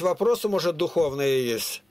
Вопросы, может, духовные есть.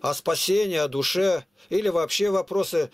О спасении, о душе. Или вообще вопросы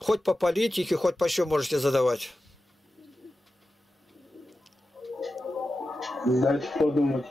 хоть по политике, хоть по чем можете задавать. Дайте подумать.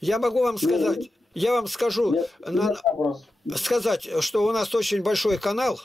Я могу вам сказать, я вам скажу, Нет, на- нет сказать, что у нас очень большой канал,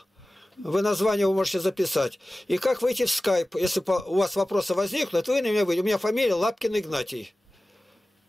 вы название вы можете записать. И как выйти в скайп, если у вас вопросы возникнут, вы на меня выйдете. У меня фамилия Лапкин Игнатий.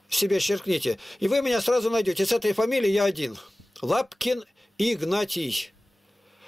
Себе черкните. И вы меня сразу найдете. С этой фамилией я один. Лапкин Игнатий.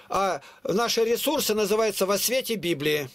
А наши ресурсы называются «Во свете Библии».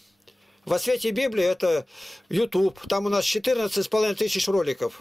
«Во свете Библии» – это YouTube. Там у нас 14,5 тысяч роликов.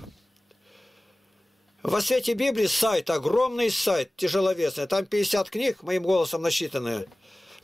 Во свете Библии сайт, огромный сайт, тяжеловесный. Там 50 книг, моим голосом насчитанные.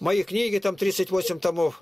Мои книги, там 38 томов.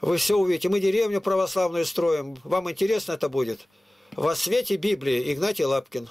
Вы все увидите. Мы деревню православную строим. Вам интересно это будет? Во свете Библии Игнатий Лапкин.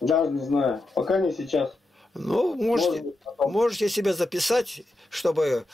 Даже не знаю. Пока не сейчас. Ну, можете, Может быть, можете себе записать, чтобы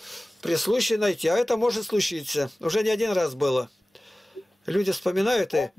при случае найти. А это может случиться. Уже не один раз было. Люди вспоминают и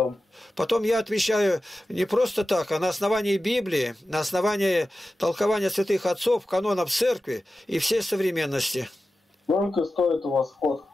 потом. Потом я отвечаю не просто так, а на основании Библии, на основании толкования святых отцов, канонов церкви и всей современности. Сколько стоит у вас вход?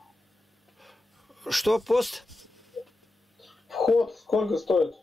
Что пост? Вход сколько стоит?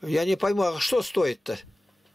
Я не пойму, а что стоит-то?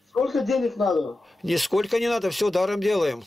Сколько денег надо? Нисколько не надо, все даром делаем.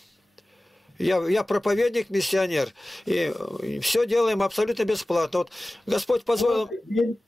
Я, я проповедник, миссионер, и все делаем абсолютно бесплатно. Вот Господь позволил...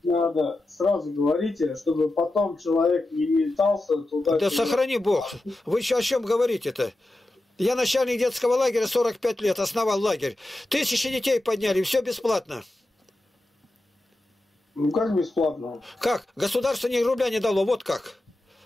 Надо? Сразу говорите, чтобы потом человек не метался туда. Да сохрани Бог. Вы еще о чем говорите-то? Я начальник детского лагеря 45 лет, основал лагерь. Тысячи детей подняли, все бесплатно. Ну как бесплатно? Как? Государство ни рубля не дало, вот как.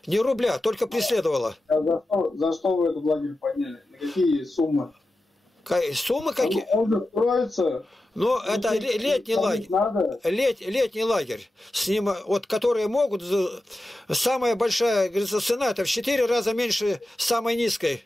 Ни рубля, только преследовало. А за что, за что вы этот лагерь подняли? На какие суммы? Суммы какие? Он же строится. Ну, это Ну, ле- летний лагерь. Надо. Лет, летний лагерь, с ним, вот, которые могут, самая большая, говорится, цена, это в 4 раза меньше самой низкой.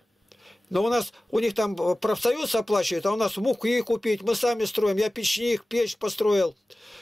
Но у нас, у них там профсоюз оплачивает, а у нас муки купить, мы сами строим. Я печник, печь построил,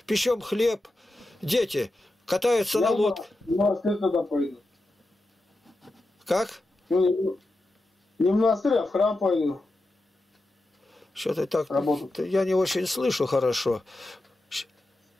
печем хлеб. Дети катаются на Я лодке. в монастырь тогда пойду. Как? Ну, не в монастырь, а в храм пойду. Что-то так, Работать. я не очень слышу хорошо.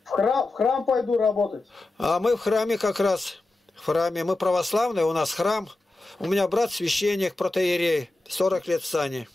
В храм, в храм пойду работать. А мы в храме как раз. В храме. Мы православные, у нас храм. У меня брат священник, протеерей, 40 лет в сане.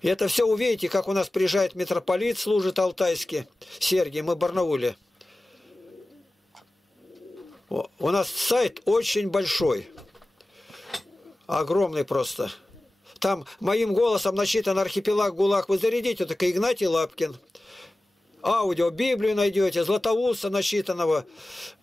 И это все увидите, как у нас приезжает митрополит, служит алтайский, Сергий, мы в Барнауле. У нас сайт очень большой. Огромный просто. Там моим голосом насчитан архипелаг ГУЛАГ. Вы зарядите, только Игнатий Лапкин. Аудио, Библию найдете, Златоуста насчитанного,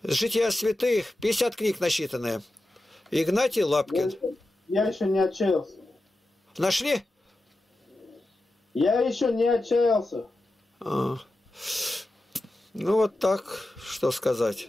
Жития святых, 50 книг насчитанные. Игнатий Я, Лапкин. еще- я еще не отчаялся. Нашли? Я еще не отчаялся. А. Ну вот так, что сказать.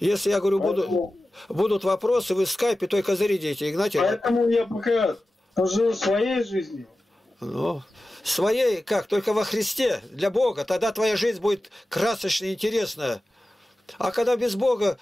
Если я говорю, буду, Поэтому, будут вопросы, вы в скайпе только зарядите. Игнатий поэтому я пока живу своей жизнью. Ну, своей, как, только во Христе, для Бога, тогда твоя жизнь будет красочная, интересная. А когда без Бога,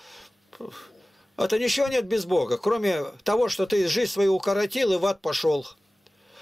это ничего нет без Бога, кроме того, что ты жизнь свою укоротил и в ад пошел.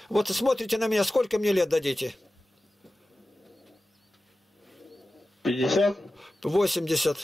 Вот смотрите на меня, сколько мне лет дадите? 50? 80.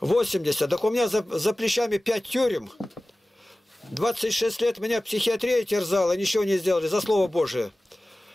80. Так у меня за, за плечами 5 тюрем. 26 лет меня психиатрия терзала, ничего не сделали, за слово Божие.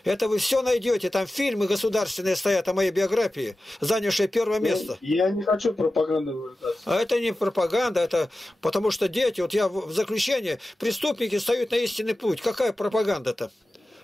Это вы все найдете, там фильмы государственные стоят о моей биографии, занявшие первое место. Я не хочу пропаганды увлекаться. А это не пропаганда, это потому что дети, вот я в заключение, преступники встают на истинный путь. Какая пропаганда-то?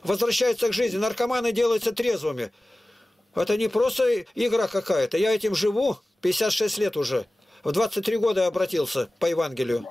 Возвращаются к жизни, наркоманы делаются трезвыми. Это не просто игра какая-то. Я этим живу 56 лет уже. В 23 года я обратился по Евангелию.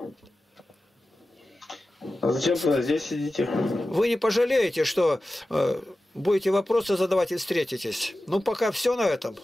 А зачем тогда здесь сидите? Вы не пожалеете, что э, будете вопросы задавать и встретитесь. Ну, пока все на этом.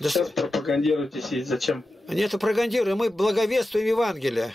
До Сейчас пропагандируете сидеть. Зачем? Нет, пропагандируем, мы благовествуем Евангелие.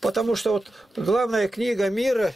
Потому что вот главная книга мира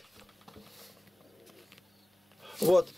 Вот.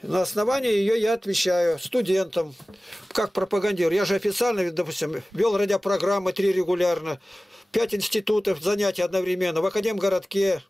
На основании ее я отвечаю студентам, как пропагандирую. Я же официально, допустим, вел радиопрограммы три регулярно, пять институтов, занятия одновременно, в Академгородке.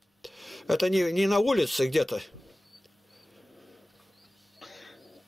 Это не, не на улице где-то.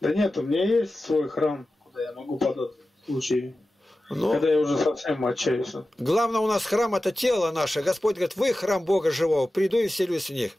Да нет, у меня есть свой храм, куда я могу податься в случае, Но когда я уже совсем отчаюсь. главное у нас храм – это тело наше. Господь говорит, вы храм Бога живого, приду и вселюсь в них.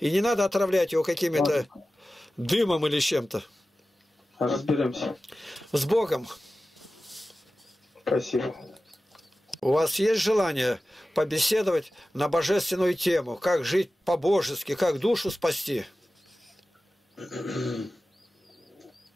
И не надо отравлять его какими-то дымом или чем-то. Разберемся. С Богом. Спасибо. У вас есть желание побеседовать на божественную тему, как жить по-божески, как душу спасти?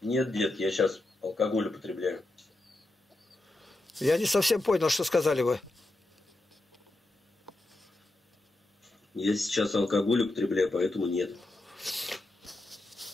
Нет, дед, я сейчас алкоголь употребляю. Я не совсем понял, что сказали вы. Я сейчас алкоголь употребляю, поэтому нет.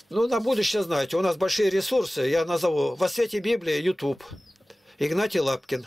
Ну, на будущее знаете, у нас большие ресурсы, я назову «Во свете Библии» YouTube, Игнатий Лапкин.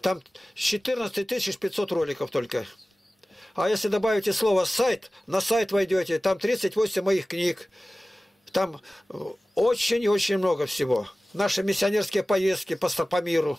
Там 14 500 роликов только. А если добавите слово «сайт», на сайт войдете, там 38 моих книг. Там очень и очень много всего. Наши миссионерские поездки по, по миру.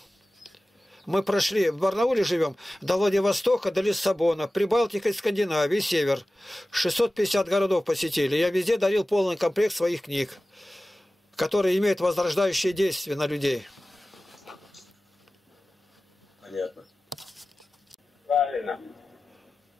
Мы прошли, в Барнауле живем, до Владивостока, до Лиссабона, Прибалтика и Скандинавии, Север. 650 городов посетили. Я везде дарил полный комплект своих книг, которые имеют возрождающее действие на людей. Понятно. Правильно.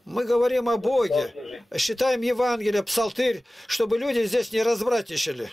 Мы говорим о Боге, считаем Евангелие, Псалтырь, чтобы люди здесь не развратничали.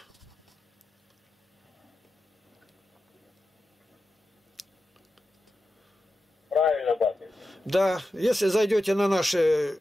Правильно, батя. Да, если зайдете на наши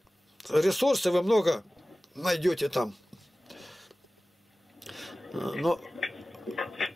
ресурсы, вы много найдете там. Но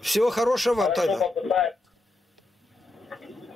всего хорошего вам Хорошо, тогда.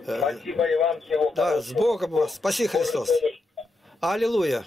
Спасибо и вам всего Да, хорошего. с Богом вас. Спаси Христос. Аллилуйя.